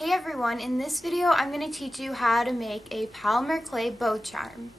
Hey everyone, in this video I'm going to teach you how to make a polymer clay bow charm.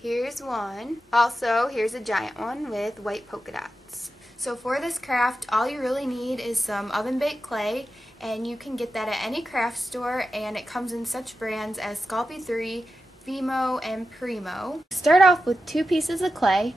Here's one. Also, here's a giant one with white polka dots. So for this craft, all you really need is some oven baked clay and you can get that at any craft store and it comes in such brands as Sculpey 3, Fimo, and Premo. Start off with two pieces of clay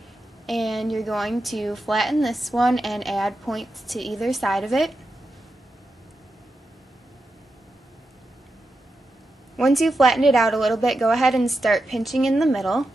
and you're going to flatten this one and add points to either side of it. Once you've flattened it out a little bit, go ahead and start pinching in the middle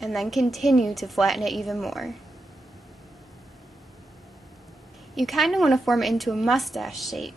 and then continue to flatten it even more. You kind of want to form it into a mustache shape.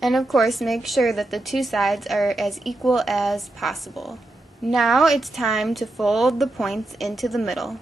And of course, make sure that the two sides are as equal as possible. Now it's time to fold the points into the middle.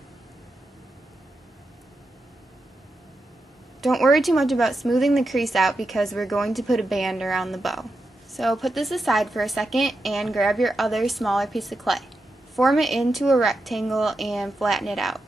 Don't worry too much about smoothing the crease out because we're going to put a band around the bow. So put this aside for a second and grab your other smaller piece of clay. Form it into a rectangle and flatten it out.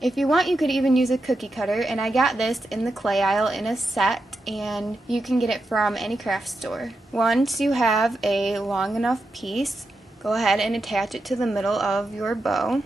If you want, you could even use a cookie cutter, and I got this in the clay aisle in a set, and you can get it from any craft store. Once you have a long enough piece, go ahead and attach it to the middle of your bow,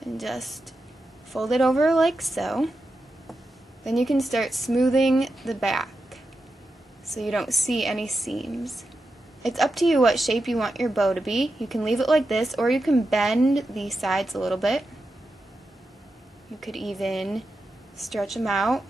and just fold it over like so. Then you can start smoothing the back so you don't see any seams. It's up to you what shape you want your bow to be. You can leave it like this or you can bend the sides a little bit. You could even stretch them out.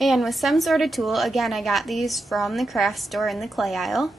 And with some sort of tool, again I got these from the craft store in the clay aisle,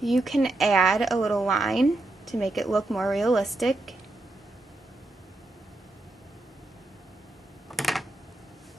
you can add a little line to make it look more realistic.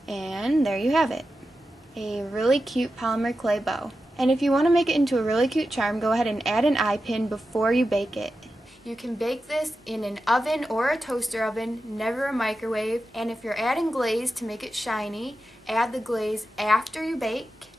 And there you have it. A really cute polymer clay bow. And if you want to make it into a really cute charm, go ahead and add an eye pin before you bake it. You can bake this in an oven or a toaster oven, never a microwave. And if you're adding glaze to make it shiny, add the glaze after you bake.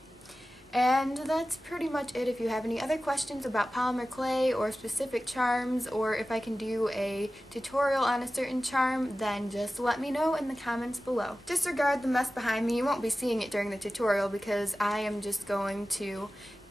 And that's pretty much it. If you have any other questions about polymer clay or specific charms or if I can do a tutorial on a certain charm, then just let me know in the comments below. Disregard the mess behind me. You won't be seeing it during the tutorial because I am just going to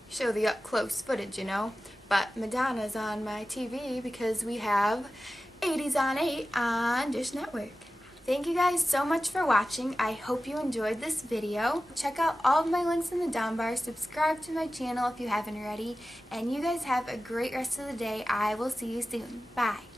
show the up close footage, you know. But Madonna's on my TV because we have 80s on 8 on Dish Network. Thank you guys so much for watching. I hope you enjoyed this video. Check out all of my links in the down bar. Subscribe to my channel if you haven't already. And you guys have a great rest of the day. I will see you soon. Bye.